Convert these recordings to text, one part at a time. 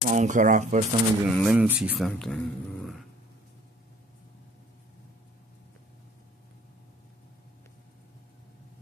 phone cut off for some reason. Let me see something.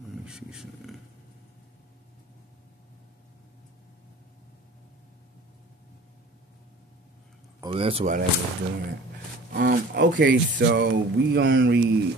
Let me see something. Oh, that's why that was doing it. Um, okay, so we gonna read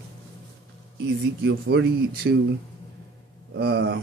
Ezekiel 42, uh,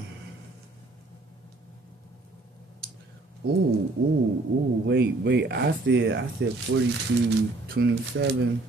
Ooh, ooh, ooh, wait, wait. I said I said 42 27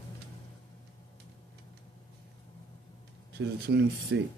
to the 26th.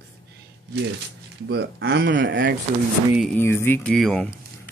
Yes. But I'm gonna actually read Ezekiel.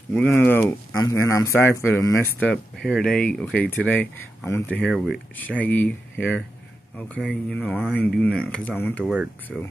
We're gonna go I'm and I'm sorry for the messed up hair day. Okay, today I went to hair with shaggy hair. Okay, you know, I ain't do nothing because I went to work, so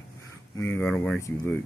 when you go to work you look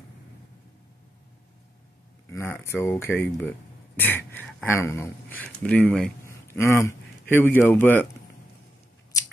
not so okay, but I don't know. But anyway, um, here we go. But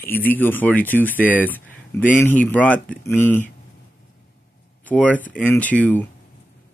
Ezekiel 42 says, Then he brought me forth into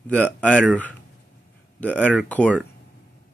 the utter, the utter court.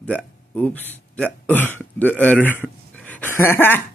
The, oops, the, the utter,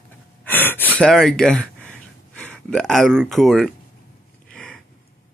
sorry guys, the outer court.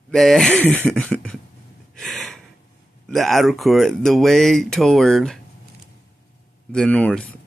That, the outer court, the way toward the north,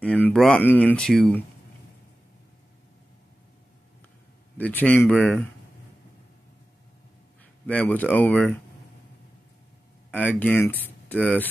and brought me into the chamber that was over against the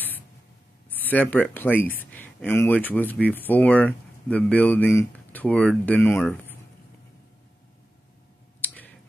separate place, and which was before the building toward the north.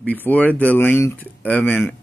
Before the length of an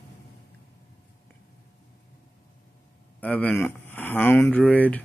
of an hundred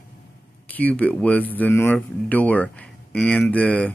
cubit was the north door, and the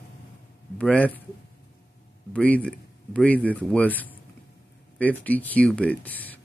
breath breathe, breatheth was fifty cubits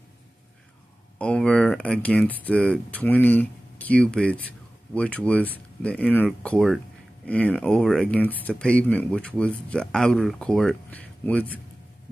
over against the twenty cubits which was the inner court, and over against the pavement which was the outer court was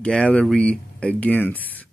gallery against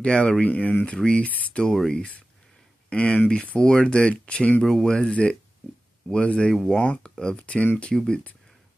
gallery in three stories, and before the chamber was it was a walk of ten cubits,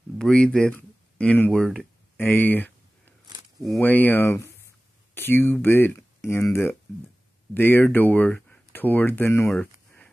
breatheth inward a way of cubit in the their door toward the north.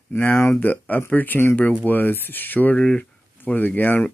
Now the upper chamber was shorter, for the gal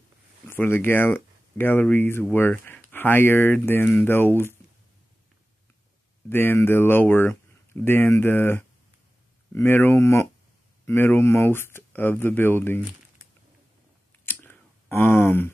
for the gal galleries were higher than those then the lower, then the middle mo- middlemost of the building. Um.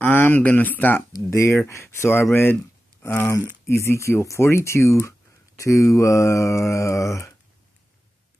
I'm gonna stop there. So I read um, Ezekiel 42 to uh,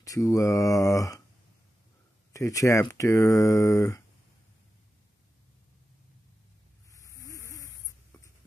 to uh, to chapter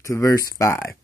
to verse 5.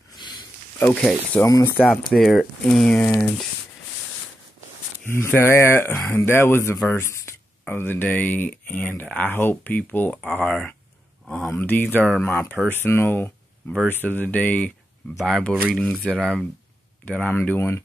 Okay, so I'm going to stop there. And that, that was the verse of the day. And I hope people are, um, these are my personal verse of the day Bible readings that I'm, that I'm doing.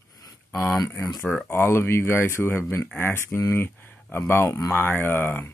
Um, and for all of you guys who have been asking me about my, uh,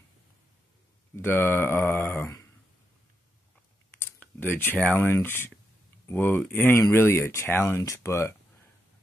the, uh, the challenge well, it ain't really a challenge, but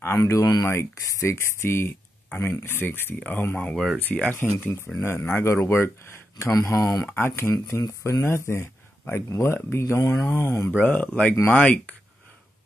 I'm doing like 60, I mean 60, oh my word. See, I can't think for nothing. I go to work, come home, I can't think for nothing. Like, what be going on, bro? Like, Mike,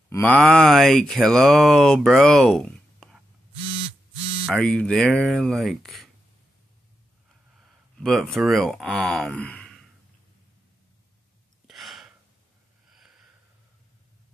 Mike, hello, bro. Are you there? Like, but for real, um,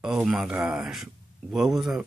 Oh my gosh. What was I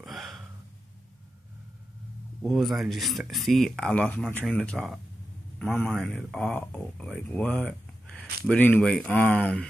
What was I just see, I lost my train of thought. My mind is all like what? But anyway, um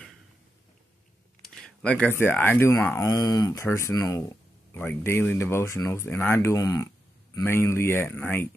like I said, I do my own personal like daily devotionals and I do them mainly at night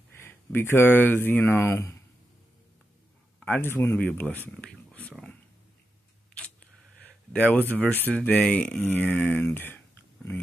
because, you know, I just want to be a blessing to people, that was the verse of the day and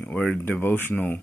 or devotional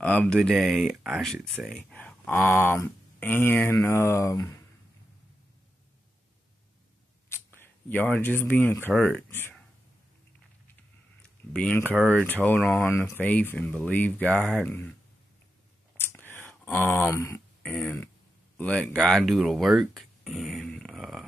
of the day, I should say. Um, and um, y'all just be encouraged. Be encouraged. Hold on to faith and believe God. And, um, and let God do the work and uh,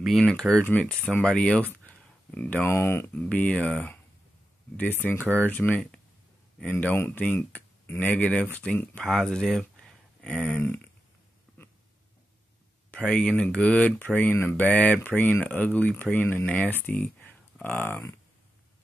be an encouragement to somebody else. Don't be a disencouragement and don't think negative, think positive and pray in the good, pray in the bad, pray in the ugly, pray in the nasty. Um,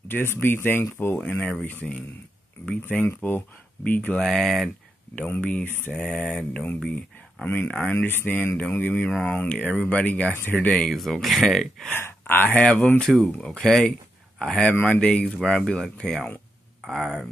just be thankful in everything. Be thankful, be glad, don't be sad, don't be I mean, I understand, don't get me wrong, everybody got their days, okay? I have them too, okay? I have my days where I'll be like, okay, I, I,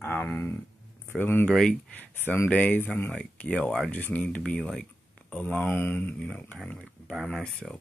I'm feeling great. Some days I'm like, yo, I just need to be like alone, you know, kind of like by myself.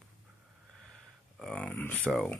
Um, so,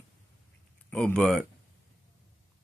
oh, but,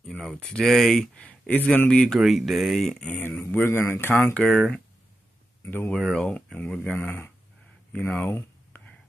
you know, today is going to be a great day and we're going to conquer the world and we're to, you know,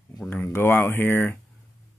we're to go out here,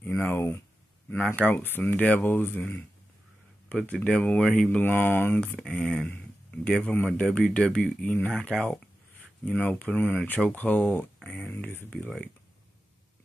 you know, knock out some devils and put the devil where he belongs and give him a WWE knockout. You know, put him in a chokehold and just be like,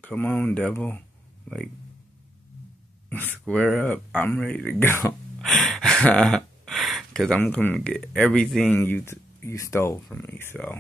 come on, devil. Like, square up. I'm ready to go. Because I'm to get everything you, you stole from me. So,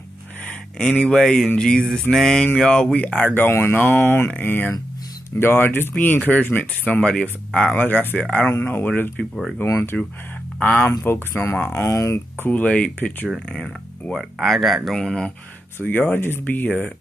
anyway, in Jesus' name, y'all, we are going on and y'all just be encouragement to somebody else. I, like I said, I don't know what other people are going through. I'm focused on my own Kool Aid picture and what I got going on. So y'all just be a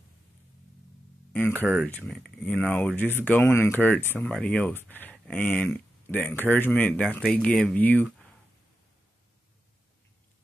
encouragement. You know, just go and encourage somebody else, and the encouragement that they give you,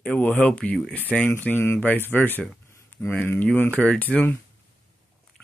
it will help you. Same thing, vice versa. When you encourage them,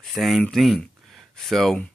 same thing. So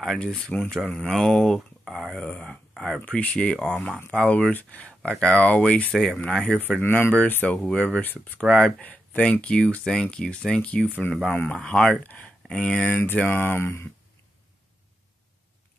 I just want y'all to know I uh, I appreciate all my followers. Like I always say, I'm not here for the numbers. So whoever subscribed, thank you, thank you, thank you from the bottom of my heart. And um,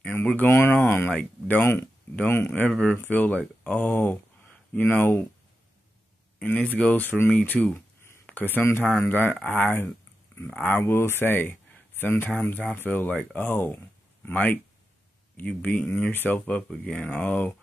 and we're going on. Like don't don't ever feel like oh, you know. And this goes for me too, because sometimes I I I will say sometimes I feel like oh Mike, you beating yourself up again. Oh,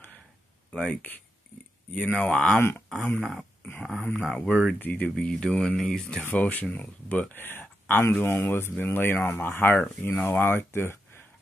like you know, I'm I'm not I'm not worthy to be doing these devotionals, but I'm doing what's been laid on my heart. You know, I like to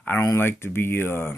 I don't like to be uh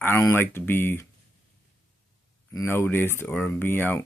I don't like to be noticed or be out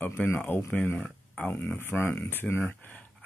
up in the open or out in the front and center.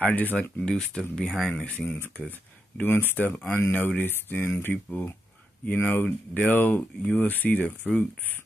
I just like to do stuff behind the scenes because doing stuff unnoticed and people, you know, they'll, you will see the fruits,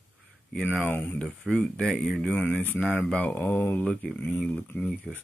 you know, the fruit that you're doing. It's not about, oh, look at me, look at me, because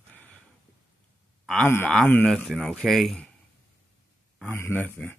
I'm, I'm nothing, okay? I'm nothing.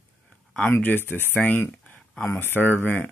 I'm just a saint. I'm a servant.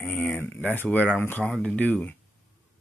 And that's what I'm called to do.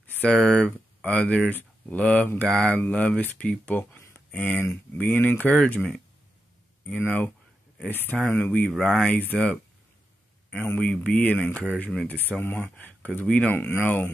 Serve others, love God, love His people, and be an encouragement. You know, it's time that we rise up and we be an encouragement to someone because we don't know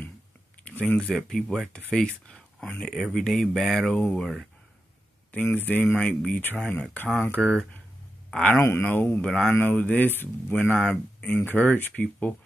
things that people have to face on the everyday battle or things they might be trying to conquer. I don't know, but I know this when I encourage people,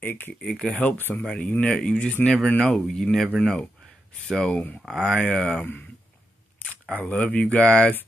it it could help somebody. You never, you just never know. You never know. So I um I love you guys.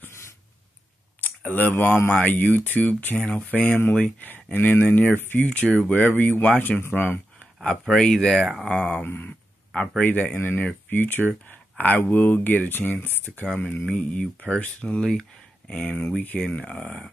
I love all my YouTube channel family. And in the near future, wherever you're watching from, I pray that um I pray that in the near future I will get a chance to come and meet you personally and we can uh,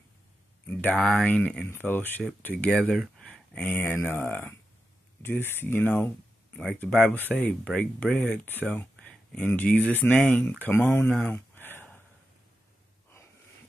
dine and fellowship together and uh, just you know like the bible say break bread so in jesus name come on now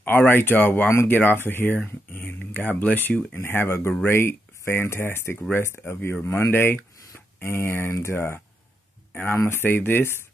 all right, y'all. Well, I'm to get off of here. And God bless you and have a great, fantastic rest of your Monday. And uh, and I'm gonna say this: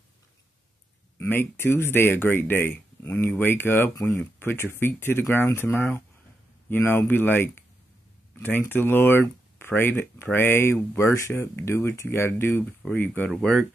make Tuesday a great day. When you wake up, when you put your feet to the ground tomorrow, you know, be like, thank the Lord, pray, pray, worship, do what you gotta do before you go to work.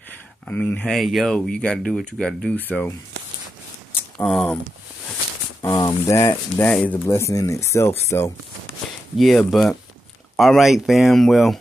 I mean, hey, yo, you gotta do what you gotta do. So, um, um, that that is a blessing in itself. So, yeah, but all right, fam. Well,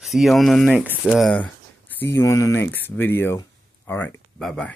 see you on the next. Uh, see you on the next video. All right, bye bye.